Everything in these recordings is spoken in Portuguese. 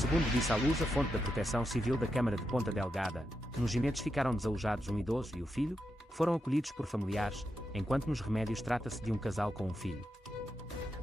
Segundo disse à luz a fonte da Proteção Civil da Câmara de Ponta Delgada, nos ginetes ficaram desalojados um idoso e o filho, foram acolhidos por familiares, enquanto nos remédios trata-se de um casal com um filho.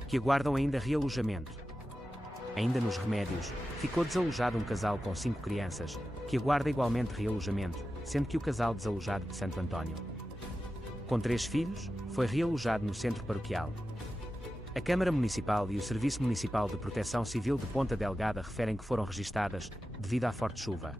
Que aguardam ainda realojamento. Ainda nos remédios, ficou desalojado um casal com cinco crianças, que aguarda igualmente realojamento, sendo que o casal desalojado de Santo Antônio, com três filhos, foi realojado no centro paroquial. A Câmara Municipal e o Serviço Municipal de Proteção Civil de Ponta Delgada referem que foram registadas, devido à forte chuva.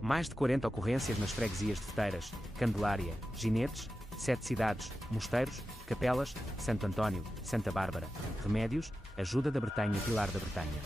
Mais de 40 ocorrências nas freguesias de Feteiras, Candelária, Ginetes, Sete Cidades, Mosteiros, Capelas, Santo António, Santa Bárbara, Remédios, Ajuda da Bretanha e Pilar da Bretanha.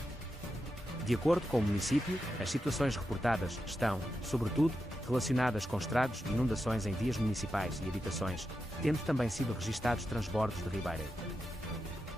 De acordo com o município, as situações reportadas estão, sobretudo, relacionadas com estragos e inundações em vias municipais e habitações, tendo também sido registados transbordos de ribeira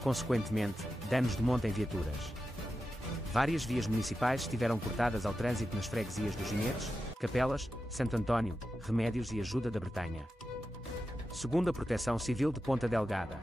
consequentemente, danos de monta em viaturas. Várias vias municipais estiveram cortadas ao trânsito nas freguesias dos Ginetes, Capelas, Santo António, Remédios e Ajuda da Bretanha. Segundo a Proteção Civil de Ponta Delgada,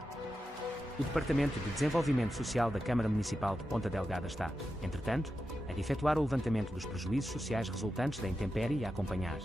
o Departamento de Desenvolvimento Social da Câmara Municipal de Ponta Delgada está, entretanto, a efetuar o levantamento dos prejuízos sociais resultantes da intempérie e a acompanhar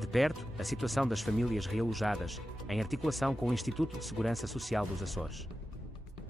de perto a situação das famílias realojadas, em articulação com o Instituto de Segurança Social dos Açores.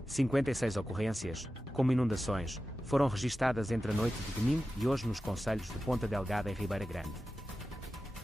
56 ocorrências, como inundações, foram registadas entre a noite de domingo e hoje nos concelhos de Ponta Delgada e Ribeira Grande.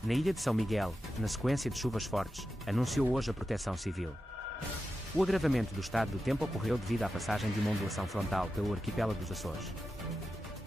Na ilha de São Miguel, na sequência de chuvas fortes, anunciou hoje a Proteção Civil. O agravamento do estado do tempo ocorreu devido à passagem de uma ondulação frontal pelo arquipélago dos Açores.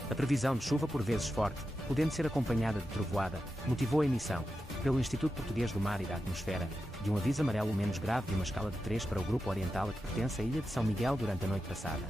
A previsão de chuva por vezes forte, podendo ser acompanhada de trovoada, motivou a emissão, pelo Instituto Português do Mar e da Atmosfera, de um aviso amarelo menos grave de uma escala de 3 para o grupo oriental a que pertence a ilha de São Miguel durante a noite passada.